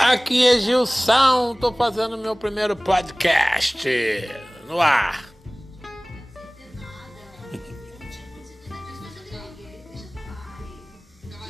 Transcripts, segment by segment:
Aqui é Gilson, tô fazendo meu primeiro podcast no ar.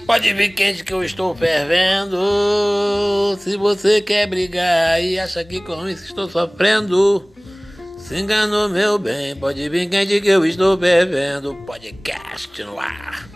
Pode vir quente que eu estou fervendo. Se você quer brigar e acha que com isso estou sofrendo, se enganou meu bem. Pode vir quente que eu estou fervendo. Podcast no ar.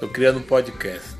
Tô criando um podcast.